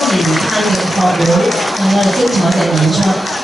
新年派迎學會，有我哋精彩嘅演出。